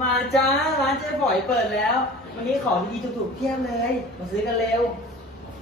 มาจ้าร้านเจ๊ฝอยเปิดแล้ว วันนี้ของดีๆถูกๆเพียบเลย มาซื้อกันเร็ว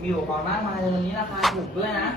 มีอุปกรณ์มากมายเลยวันนี้ราคาถูกด้วยนะ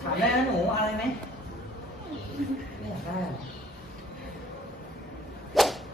ถามได้นะหนูเอาอะไรไหมไม่อยากได้หรอ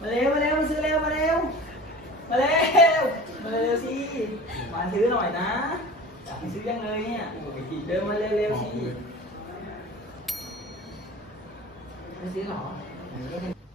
มาเร็วมาเร็วมาซื้อเร็วมาเร็วมาเร็วมาเร็วสิมาซื้อหน่อยนะอยากไปซื้อยังเลยเนี่ยเดินมาเร็วๆสิไม่ซื้อหรอเจ๊บุ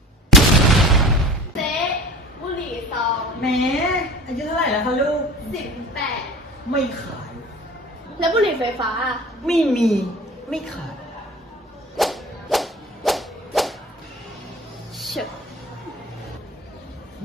หรี่ซองแหมอายุเท่าไหร่แล้วคะลูก สิบแปดไม่ขาย แล้วบุหรี่ไฟฟ้าอะไม่มี ไม่ขายเชอะ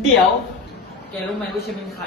เดี๋ยว แกรู้ไหมว่าฉันเป็นใคร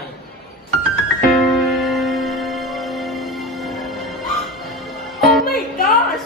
โอ้ my gosh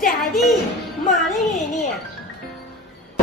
แจดี้มาได้ไงเนี่ย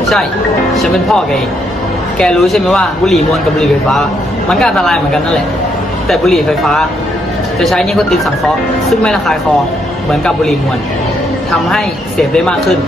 ใช่ ฉันเป็นพ่อแกเอง แกรู้ใช่ไหมว่าบุหรี่มวลกับบุหรี่ไฟฟ้า มันก็อันตรายเหมือนกันนั่นแหละ แต่บุหรี่ไฟฟ้า จะใช้นิโคตินสังเคราะห์ซึ่งไม่ระคายคอเหมือนกับบุหรี่มวลทำให้เสพได้มากขึ้น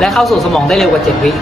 และเข้าสู่สมองได้เร็วกว่า 7 วิ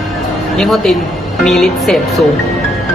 นิโคตินมีฤทธิ์เสพสูง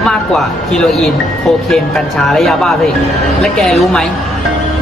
มากกว่าฮีโรอีน โคเคน กัญชา และยาบ้าซะอีกและแกรู้ไหม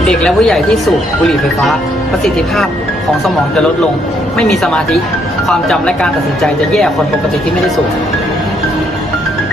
เด็กและผู้ใหญ่ที่สูบบุหรี่ไฟฟ้า ประสิทธิภาพของสมองจะลดลง ไม่มีสมาธิ ความจำและการตัดสินใจจะแย่คนปกติที่ไม่ได้สูบ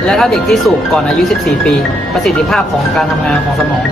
และถ้าเด็กที่สูบก่อนอายุ 14 ปี ประสิทธิภาพของการทำงานของสมอง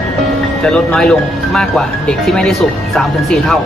จะลดน้อยลงมากกว่าเด็กที่ไม่ได้สูบ3-4 เท่า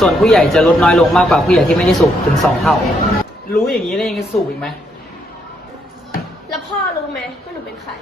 ส่วนผู้ใหญ่จะลดน้อยลงมากกว่าผู้ใหญ่ที่ไม่ได้สูบถึง 2 เท่า รู้อย่างนี้แล้วยังจะสูบอีกไหม แล้วพ่อรู้ไหมว่าหนูเป็นใคร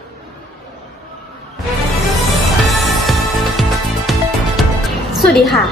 สวัสดีค่ะ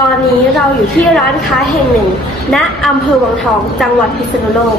ตอนนี้เราอยู่ที่ร้านค้าแห่งหนึ่ง ณอำเภอวังทอง จังหวัดพิษณุโลก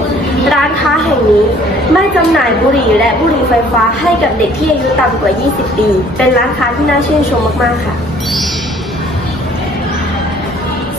ร้านค้าแห่งนี้ไม่จำหน่ายบุหรี่และบุหรี่ไฟฟ้าให้กับเด็กที่อายุต่ำกว่า 20 ปี เป็นร้านค้าที่น่าชื่นชมมาก ๆ ค่ะ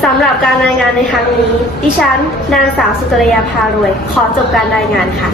สำหรับการรายงานในครั้งนี้ ดิฉัน นางสาวสุจรยาพารวย ขอจบการรายงานค่ะ